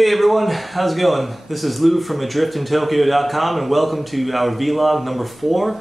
Hey everyone, how's it going? This is Lou from AdriftInTokyo.com and welcome to our vlog number four.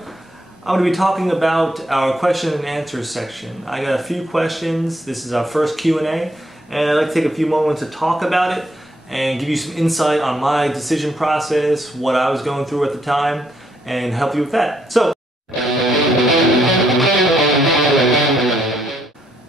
I'm going to be talking about our question and answer section. I got a few questions. This is our first Q&A and I'd like to take a few moments to talk about it and give you some insight on my decision process, what I was going through at the time, and help you with that. So,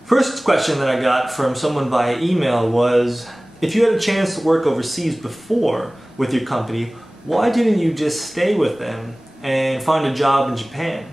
first question that I got from someone via email was, if you had a chance to work overseas before with your company, why didn't you just stay with them and find a job in Japan?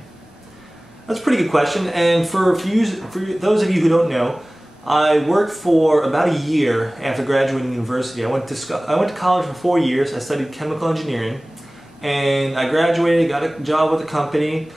That's a pretty good question, and for, for those of you who don't know, I worked for about a year after graduating university. I went to I went to college for four years. I studied chemical engineering, and I graduated, got a job with a company,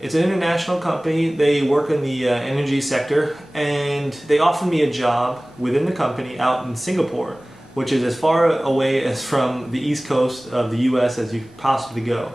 it's an international company. They work in the uh, energy sector and they offered me a job within the company out in Singapore, which is as far away as from the east coast of the US as you possibly go.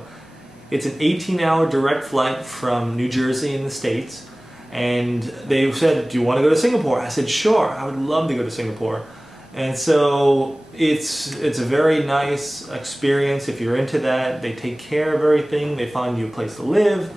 It's an 18 hour direct flight from New Jersey in the States and they said, do you want to go to Singapore? I said, sure, I would love to go to Singapore. And so it's it's a very nice experience if you're into that. They take care of everything. They find you a place to live.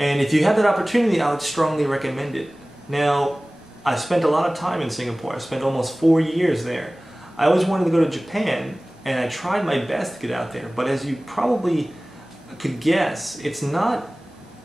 And if you have that opportunity, I would strongly recommend it. Now, I spent a lot of time in Singapore. I spent almost four years there. I always wanted to go to Japan, and I tried my best to get out there. But as you probably could guess, it's not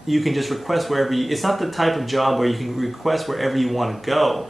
you can just request wherever you, it's not the type of job where you can request wherever you want to go.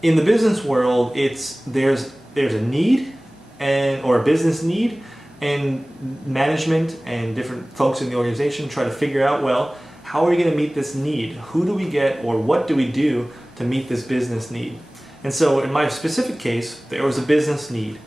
In the business world, it's there's there's a need and or a business need and management and different folks in the organization try to figure out well how are we going to meet this need? Who do we get or what do we do to meet this business need? And so in my specific case, there was a business need.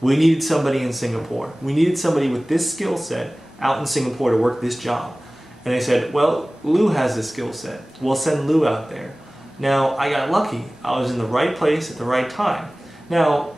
We needed somebody in Singapore. We needed somebody with this skill set out in Singapore to work this job. And they said, well, Lou has this skill set. We'll send Lou out there. Now, I got lucky. I was in the right place at the right time. Now,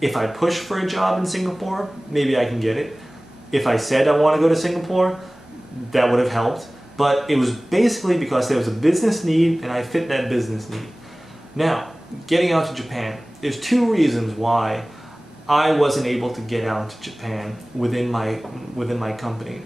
if I push for a job in Singapore, maybe I can get it. If I said I want to go to Singapore, that would have helped. But it was basically because there was a business need and I fit that business need. Now, getting out to Japan, there's two reasons why I wasn't able to get out to Japan within my within my company.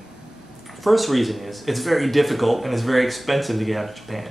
First reason is it's very difficult and it's very expensive to get out to Japan.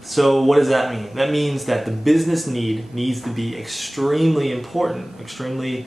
So what does that mean? That means that the business need needs to be extremely important, extremely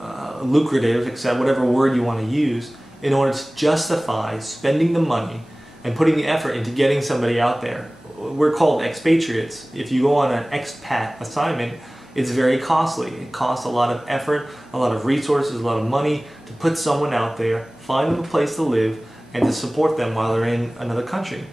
uh, lucrative, except whatever word you want to use, in order to justify spending the money and putting the effort into getting somebody out there. We're called expatriates. If you go on an expat assignment, it's very costly. It costs a lot of effort, a lot of resources, a lot of money to put someone out there, find them a place to live, and to support them while they're in another country.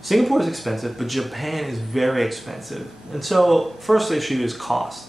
Singapore is expensive, but Japan is very expensive. And so, first issue is cost.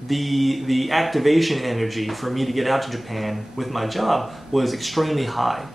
The, the activation energy for me to get out to Japan with my job was extremely high.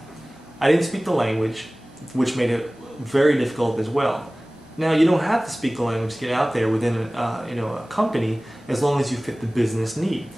I didn't speak the language which made it very difficult as well. Now you don't have to speak the language to get out there within a, uh, you know, a company as long as you fit the business need.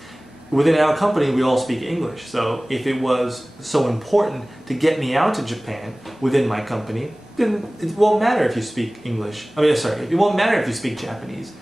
Within our company we all speak English so if it was so important to get me out to Japan within my company then it won't matter if you speak English. I mean sorry, it won't matter if you speak Japanese.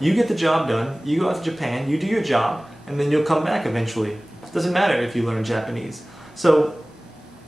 You get the job done, you go out to Japan, you do your job and then you'll come back eventually. It doesn't matter if you learn Japanese. So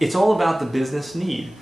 it's all about the business need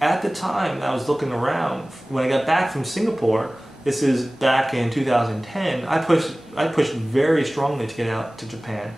at the time I was looking around, when I got back from Singapore, this is back in 2010, I pushed, I pushed very strongly to get out to Japan.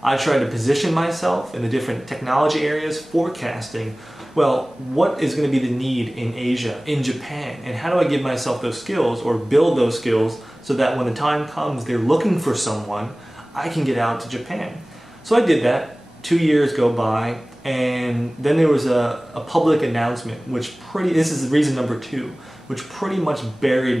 I tried to position myself in the different technology areas, forecasting, well, what is going to be the need in Asia, in Japan, and how do I give myself those skills or build those skills so that when the time comes they're looking for someone, I can get out to Japan. So I did that. Two years go by, and then there was a, a public announcement which pretty this is reason number two which pretty much buried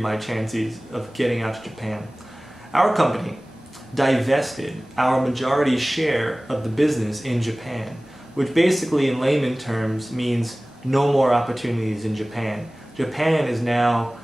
my chances of getting out to Japan. Our company divested our majority share of the business in Japan, which basically in layman terms means no more opportunities in Japan. Japan is now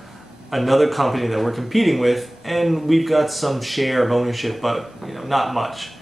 another company that we're competing with and we've got some share of ownership but you know not much.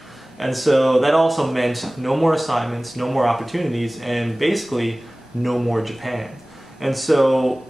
And so that also meant no more assignments, no more opportunities, and basically no more Japan. And so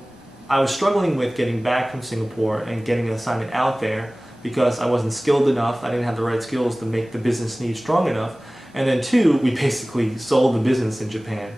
I was struggling with getting back from Singapore and getting an assignment out there because I wasn't skilled enough. I didn't have the right skills to make the business need strong enough. And then two, we basically sold the business in Japan.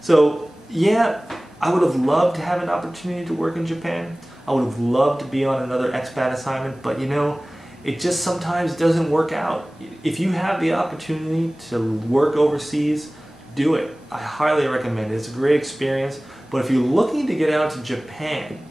So yeah, I would have loved to have an opportunity to work in Japan. I would have loved to be on another expat assignment, but you know, it just sometimes doesn't work out. If you have the opportunity to work overseas, do it. I highly recommend it. It's a great experience. But if you're looking to get out to Japan,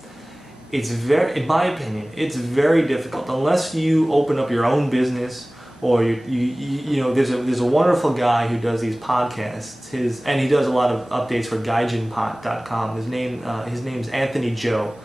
it's very, in my opinion, it's very difficult unless you open up your own business or you, you, you know, there's a, there's a wonderful guy who does these podcasts. His and he does a lot of updates for GaijinPot.com. His name, uh, his name's Anthony Joh,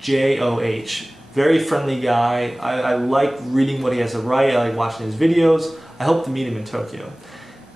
J O H. Very friendly guy. I, I like reading what he has to write. I like watching his videos. I hope to meet him in Tokyo.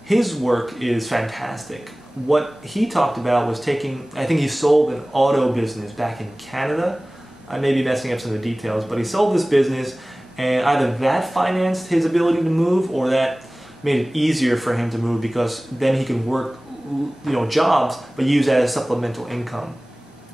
His work is fantastic. What he talked about was taking, I think he sold an auto business back in Canada. I may be messing up some of the details, but he sold this business and either that financed his ability to move or that made it easier for him to move because then he can work you know jobs but use that as supplemental income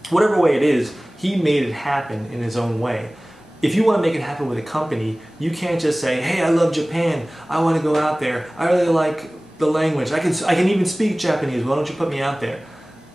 whatever way it is he made it happen in his own way. If you want to make it happen with a company you can't just say hey i love japan. I want to go out there. I really like the language. I can i can even speak japanese. Why don't you put me out there?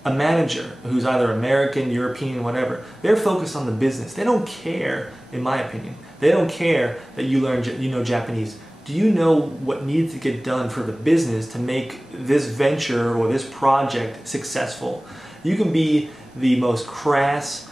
A manager who's either american european whatever they're focused on the business. They don't care in my opinion. They don't care that you learn you know Japanese. Do you know what needs to get done for the business to make this venture or this project successful? You can be the most crass,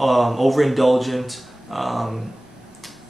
um, overindulgent, um,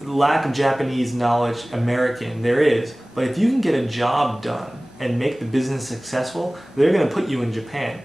lack of Japanese knowledge American there is, but if you can get a job done and make the business successful, they're going to put you in Japan.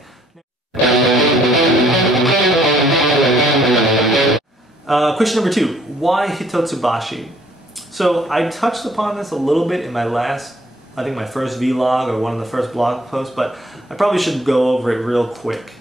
Uh, question number two, why Hitotsubashi? So I touched upon this a little bit in my last, I think my first vlog or one of the first blog posts, but I probably should go over it real quick.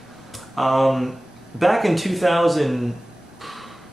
Um, back in 2000,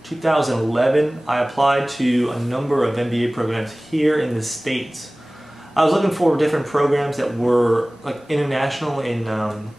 2011, I applied to a number of MBA programs here in the States. I was looking for different programs that were like international in um,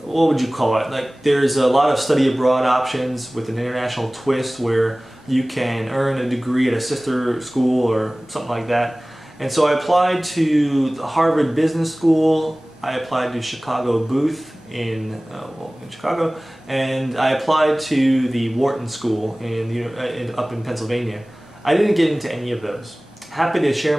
what would you call it? Like there's a lot of study abroad options with an international twist where you can earn a degree at a sister school or something like that. And so I applied to the Harvard Business School. I applied to Chicago Booth in uh, well, in Chicago, and I applied to the Wharton School in, you know, in up in Pennsylvania. I didn't get into any of those. Happy to share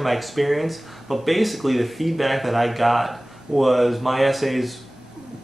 my experience, but basically the feedback that I got was my essays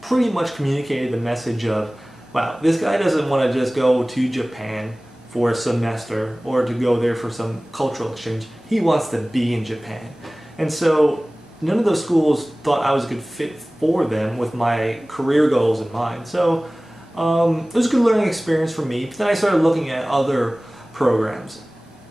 pretty much communicated the message of, wow, this guy doesn't want to just go to Japan for a semester or to go there for some cultural exchange. He wants to be in Japan. And so none of those schools thought I was a good fit for them with my career goals in mind. So um, it was a good learning experience for me. But then I started looking at other programs.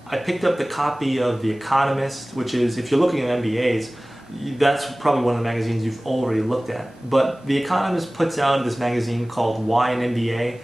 I picked up the copy of The Economist, which is, if you're looking at MBAs, that's probably one of the magazines you've already looked at. But The Economist puts out this magazine called Why an MBA.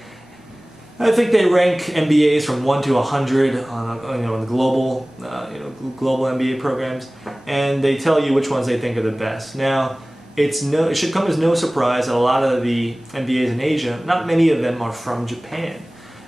I think they rank MBAs from one to hundred on you know on the global uh, you know global MBA programs, and they tell you which ones they think are the best. Now, it's no it should come as no surprise that a lot of the MBAs in Asia, not many of them are from Japan.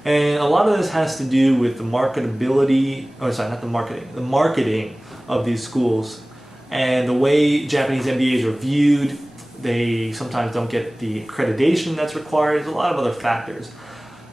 And a lot of this has to do with the marketability, oh sorry, not the marketing, the marketing of these schools and the way Japanese MBAs are viewed, they sometimes don't get the accreditation that's required. There's a lot of other factors.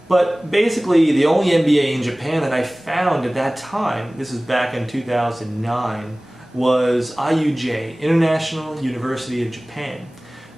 But basically, the only MBA in Japan that I found at that time, this is back in 2009, was IUJ, International University of Japan,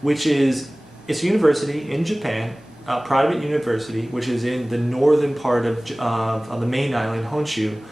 which is, it's a university in Japan, a private university, which is in the northern part of, uh, of the main island, Honshu,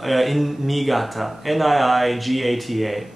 uh, in Niigata, N-I-I-G-A-T-A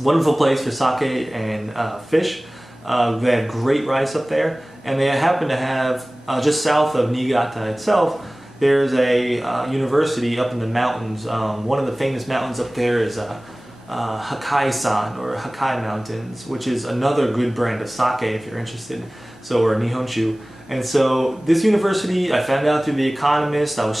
wonderful place for sake and uh, fish. Uh, they have great rice up there, and they happen to have uh, just south of Niigata itself. There's a uh, university up in the mountains. Um, one of the famous mountains up there is uh, uh, Hakkai-san or Hakkai Mountains, which is another good brand of sake if you're interested. So or Nihonshu. And so this university, I found out through The Economist. I was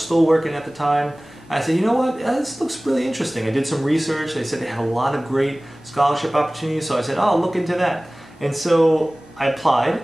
still working at the time. I said, you know what, this looks really interesting. I did some research. They said they had a lot of great scholarship opportunities. So I said, oh, I'll look into that. And so I applied.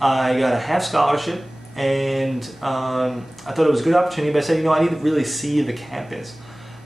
I got a half scholarship and um, I thought it was a good opportunity, but I said, you know, I need to really see the campus.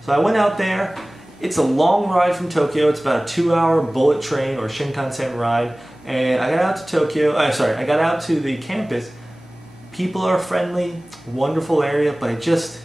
So I went out there. It's a long ride from Tokyo. It's about a two-hour bullet train or Shinkansen ride. And I got out to Tokyo. Uh, sorry, I got out to the campus. People are friendly, wonderful area, but it just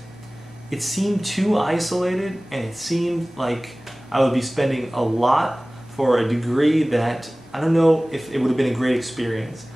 it seemed too isolated, and it seemed like I would be spending a lot for a degree that I don't know if it would have been a great experience.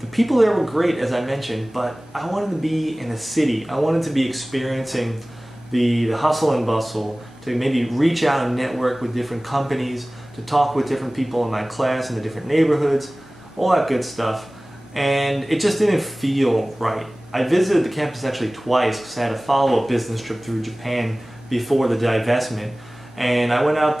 The people there were great, as I mentioned, but I wanted to be in a city. I wanted to be experiencing the, the hustle and bustle, to maybe reach out and network with different companies, to talk with different people in my class in the different neighborhoods, all that good stuff. And it just didn't feel right. I visited the campus actually twice because I had a follow-up business trip through Japan before the divestment. And I went out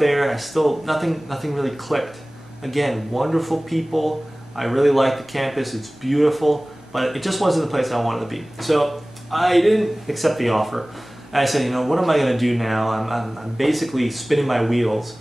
there, I still, nothing, nothing really clicked. Again, wonderful people. I really like the campus, it's beautiful, but it just wasn't the place I wanted to be. So I didn't accept the offer. I said, you know, what am I going to do now? I'm, I'm, I'm basically spinning my wheels.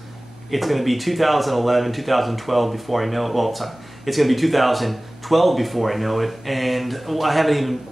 It's going to be 2011, 2012 before I know it. Well, sorry, it's going to be 2012 before I know it, and oh, I haven't even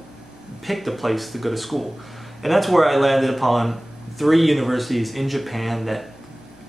picked a place to go to school. And that's where I landed upon three universities in Japan that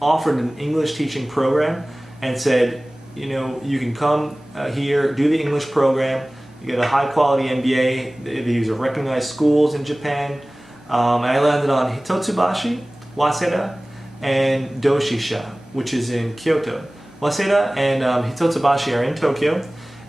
offered an English teaching program and said, you know, you can come uh, here, do the English program, you get a high quality MBA, these are recognized schools in Japan. Um, I landed on Hitotsubashi, Waseda, and Doshisha, which is in Kyoto. Waseda and um, Hitotsubashi are in Tokyo,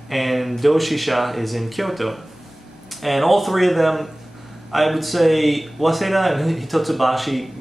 and Doshisha is in Kyoto. And all three of them, I would say Waseda and Hitotsubashi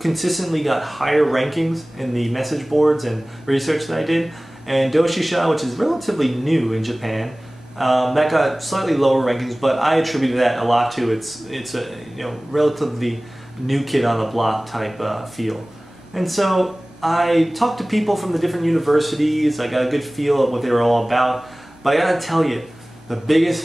consistently got higher rankings in the message boards and research that I did. And Doshisha, which is relatively new in Japan, um, that got slightly lower rankings, but I attributed that a lot to its it's a you know relatively new kid on the block type uh, feel. And so I talked to people from the different universities. I got a good feel of what they were all about. But I gotta tell you, the biggest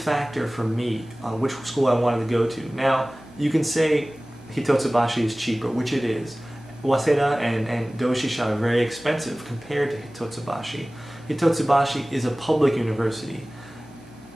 factor for me on which school I wanted to go to. Now, you can say Hitotsubashi is cheaper, which it is. Waseda and, and Doshisha are very expensive compared to Hitotsubashi. Hitotsubashi is a public university.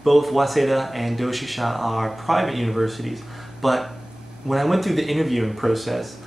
Both Waseda and Doshisha are private universities, but when I went through the interviewing process,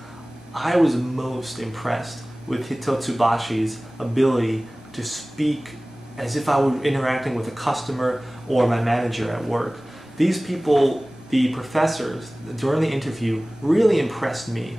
I was most impressed with Hitotsubashi's ability to speak as if I were interacting with a customer or my manager at work. These people, the professors, during the interview, really impressed me.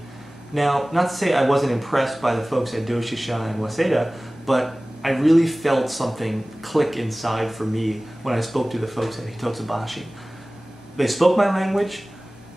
Now, not to say I wasn't impressed by the folks at Doshisha and Waseda, but I really felt something click inside for me when I spoke to the folks at Hitotsubashi. They spoke my language,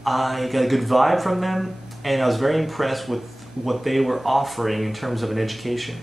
I got a good vibe from them, and I was very impressed with what they were offering in terms of an education.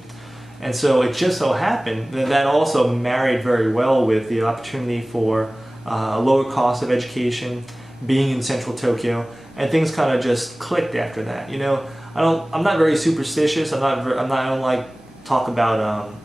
And so it just so happened that that also married very well with the opportunity for uh, a lower cost of education, being in central Tokyo, and things kind of just clicked after that. You know, I don't, I'm not very superstitious. I'm not, I'm not, I don't like talk about, um,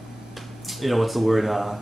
you know, what's the word, uh,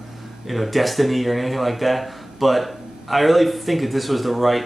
you know, destiny or anything like that. But I really think that this was the right,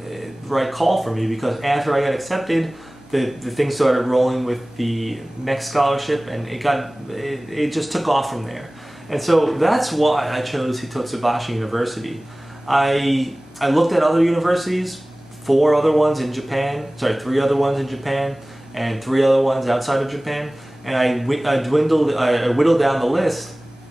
uh, right call for me because after I got accepted, the, the thing started rolling with the MEXT scholarship and it got it, it just took off from there and so that's why I chose Hitotsubashi University I I looked at other universities four other ones in Japan sorry three other ones in Japan and three other ones outside of Japan and I, I dwindled I whittled down the list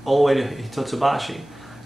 all the way to Hitotsubashi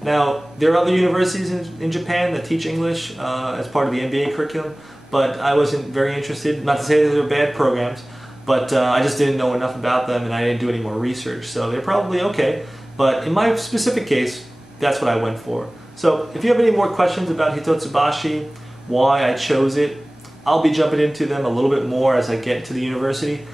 now there are other universities in, in Japan that teach English uh, as part of the MBA curriculum but I wasn't very interested. Not to say that they're bad programs, but uh, I just didn't know enough about them and I didn't do any more research. So they're probably okay, but in my specific case, that's what I went for. So if you have any more questions about Hitotsubashi, why I chose it, I'll be jumping into them a little bit more as I get to the university,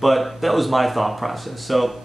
but that was my thought process. So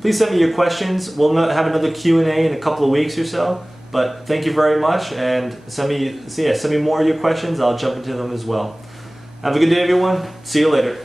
please send me your questions. We'll have another Q&A in a couple of weeks or so. But thank you very much, and send me, so yeah, send me more of your questions. I'll jump into them as well. Have a good day, everyone. See you later.